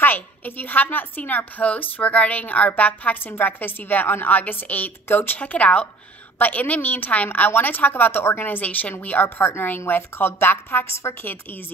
Hi, if you have not seen our post regarding our Backpacks and Breakfast event on August 8th, go check it out. But in the meantime, I want to talk about the organization we are partnering with called Backpacks for Kids AZ.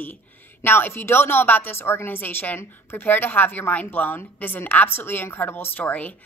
Now, if you don't know about this organization, prepare to have your mind blown. It is an absolutely incredible story.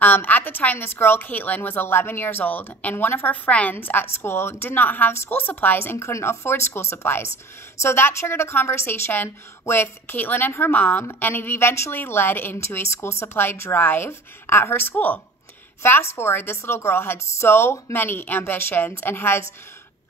Um, at the time, this girl, Caitlin, was 11 years old, and one of her friends at school did not have school supplies and couldn't afford school supplies. So that triggered a conversation with Caitlin and her mom, and it eventually led into a school supply drive at her school. Fast forward, this little girl had so many ambitions and has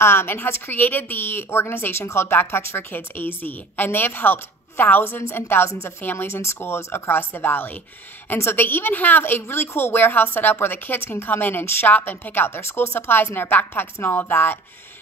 um, and has created the organization called Backpacks for Kids AZ, and they have helped thousands and thousands of families and schools across the valley. And so they even have a really cool warehouse set up where the kids can come in and shop and pick out their school supplies and their backpacks and all of that.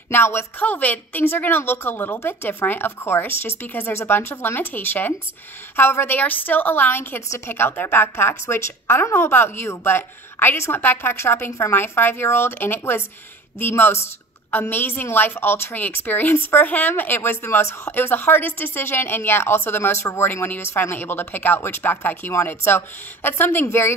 Now, with COVID, things are going to look a little bit different, of course, just because there's a bunch of limitations. However, they are still allowing kids to pick out their backpacks, which I don't know about you, but I just went backpack shopping for my five year old, and it was the most amazing life altering experience for him. It was the most it was the hardest decision and yet also the most rewarding when he was finally able to pick out which backpack he wanted. So that's something very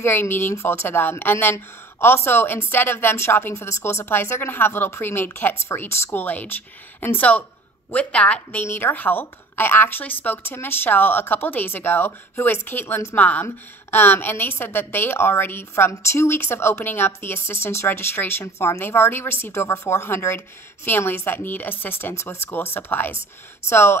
very meaningful to them. And then also instead of them shopping for the school supplies, they're going to have little pre-made kits for each school age. And so with that, they need our help. I actually spoke to Michelle a couple days ago, who is Caitlin's mom, um, and they said that they already, from two weeks of opening up the assistance registration form, they've already received over 400 families that need assistance with school supplies. So,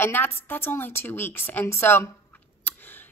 and that's that's only two weeks, and so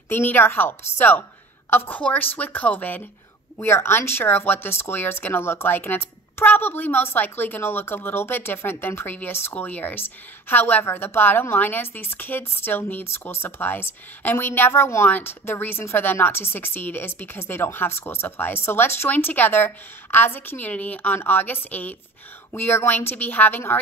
they need our help. So, of course, with COVID, we are unsure of what the school year is going to look like, and it's probably most likely going to look a little bit different than previous school years. However, the bottom line is these kids still need school supplies, and we never want the reason for them not to succeed is because they don't have school supplies. So let's join together as a community on August 8th we are going to be having our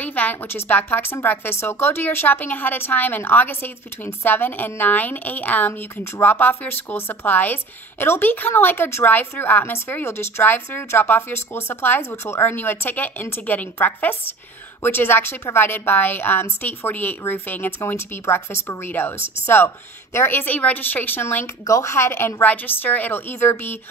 event, which is Backpacks and Breakfast. So go do your shopping ahead of time. And August 8th, between 7 and 9 a.m., you can drop off your school supplies. It'll be kind of like a drive through atmosphere. You'll just drive through, drop off your school supplies, which will earn you a ticket into getting breakfast which is actually provided by um, State 48 Roofing. It's going to be breakfast burritos. So there is a registration link. Go ahead and register. It'll either be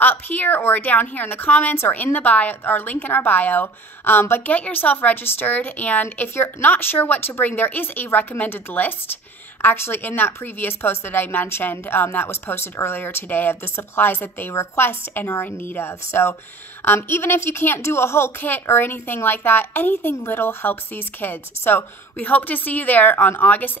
up here or down here in the comments or in the bio, our link in our bio. Um, but get yourself registered. And if you're not sure what to bring, there is a recommended list actually in that previous post that I mentioned um, that was posted earlier today of the supplies that they request and are in need of. So um, even if you can't do a whole kit or anything like that, anything little helps these kids. So we hope to see you there on August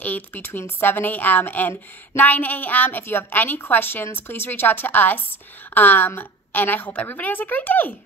8th between 7 a.m. and 9 a.m. If you have any questions, please reach out to us. Um, and I hope everybody has a great day.